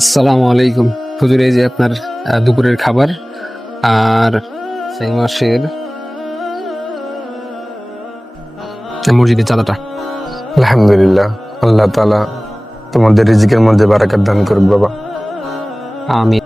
আসসালামু আলাইকুম। হুজুর এই যে আপনার দুপুরের খাবার আর সেই মাসের মসজিদের চাঁদাটা। আলহামদুলিল্লাহ। আল্লাহ তাআলা তোমাদের রিজিকের মধ্যে বারাকাত দান করুক বাবা। আমি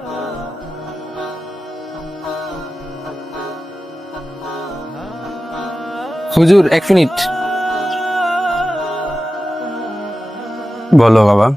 হুজুর এক মিনিট। বলো বাবা।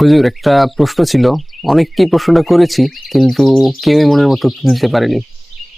হুজুর একটা প্রশ্ন ছিল। অনেককেই প্রশ্নটা করেছি কিন্তু কেউই মনের মতো উত্তর দিতে পারেনি।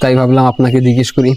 তাই ভাবলাম আপনাকে জিজ্ঞেস করি।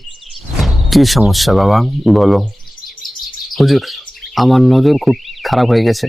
কি সমস্যা বাবা? বলো। হুজুর আমার নজর খুব খারাপ হয়ে গেছে।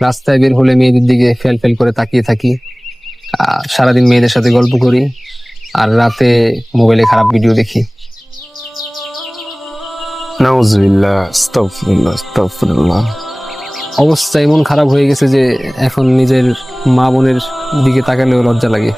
রাস্তায় বের হলে মেয়েদের দিকে ফেল ফেল করে তাকিয়ে থাকি। সারাদিন মেয়েদের সাথে গল্প করি আর রাতে মোবাইলে খারাপ ভিডিও দেখি। নাউজুবিল্লাহ আস্তাগফিরুল্লাহ আস্তাগফিরুল্লাহ। অবস্থা এমন খারাপ হয়ে গেছে যে এখন নিজের মা বোনের দিকে তাকালেও লজ্জা লাগে।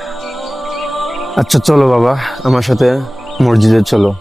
আচ্ছা চলো বাবা আমার সাথে মসজিদে চলো।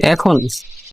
এখন